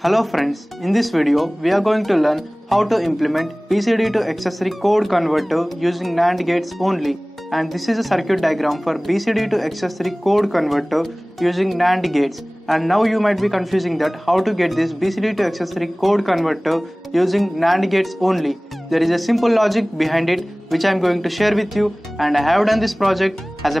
Hello friends, in this video we are going to learn how to implement BCD to excess-3 code converter using NAND gates only. And this is a circuit diagram for BCD to excess-3 code converter using NAND gates. And now you might be confusing that how to get this BCD to excess-3 code converter using NAND gates only. There is a simple logic behind it which I am going to share with you. And I have done this project as a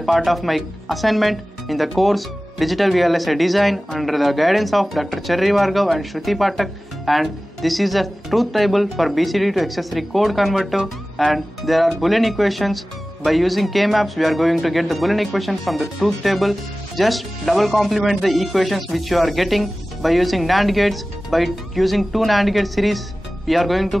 part of my assignment in the course Digital VLSI Design under the guidance of Dr. Cherry Vargav and Shruti Pathak and this is a truth table for BCD to excess-3 code converter. And there are boolean equations. By using k-maps we are going to get the boolean equation from the truth table. Just double complement the equations which you are getting by using NAND gates. By using two NAND gate series we are going to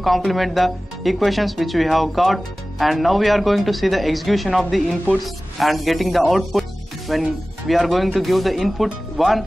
complement the equations which we have got. And now we are going to see the execution of the inputs and getting the output when we are going to give the input 1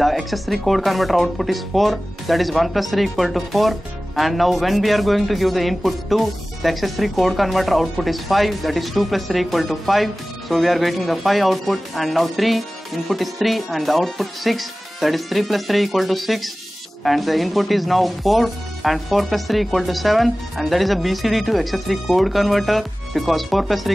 the excess-3 code converter output is 4 that is 1 plus 3 equal to 4 and now when we are going to give the input 2 the excess-3 code converter output is 5 that is 2 plus 3 equal to 5 so we are getting the 5 output and now 3 input is 3 and the output 6 that is 3 plus 3 equal to 6 and the input is now 4 and 4 plus 3 equal to 7 and that is a BCD to excess-3 code converter because 4 plus 3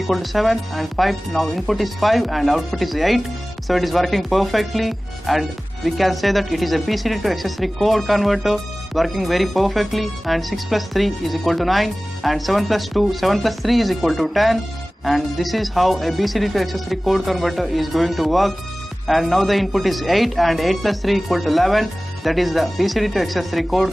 equal to 7 and 5 now input is 5 and output is 8 so it is working perfectly and we can say that it is a BCD to excess-3 code converter working very perfectly and 6 plus 3 is equal to 9 and 7 plus 2 7 plus 3 is equal to 10 and this is how a BCD to excess-3 code converter is going to work. And now the input is 8 and 8 plus 3 equal to 11 that is the BCD to excess-3 code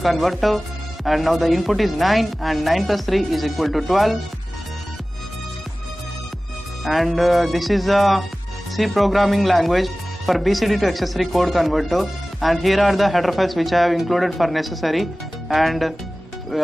converter. And now the input is 9 and 9 plus 3 is equal to 12 and uh, this is a C programming language for BCD to excess-3 code converter. And here are the header files which I have included for necessary. And uh,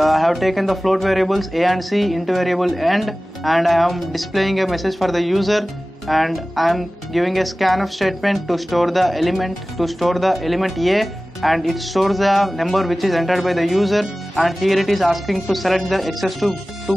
I have taken the float variables a and c into variable end and I am displaying a message for the user. And I am giving a scanf statement to store the element to store the element a and it stores the number which is entered by the user. And here it is asking to select the access to, to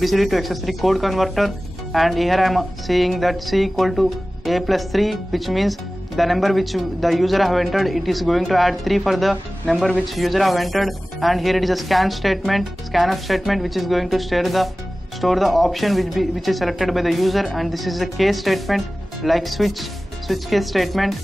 BCD to excess-3 code converter. And here I am seeing that c equal to a plus 3 which means the number which the user have entered it is going to add 3 for the number which user have entered. And here it is a scan statement scan scanf statement which is going to store the store the option which be, which is selected by the user. And this is a case statement like switch switch case statement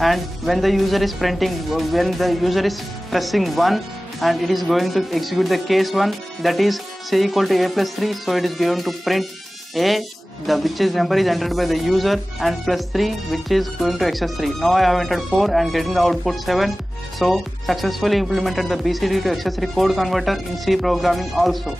and when the user is printing when the user is pressing 1 and it is going to execute the case 1 that is c equal to a plus 3 so it is going to print a the which is number is entered by the user and plus 3 which is going to excess 3 now i have entered 4 and getting the output 7 so successfully implemented the bcd to excess-3 code converter in c programming also.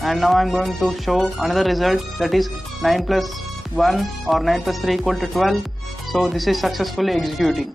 And now i'm going to show another result that is 9 plus 1 or 9 plus 3 equal to 12 so this is successfully executing.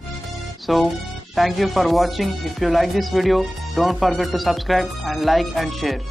So thank you for watching. If you like this video don't forget to subscribe and like and share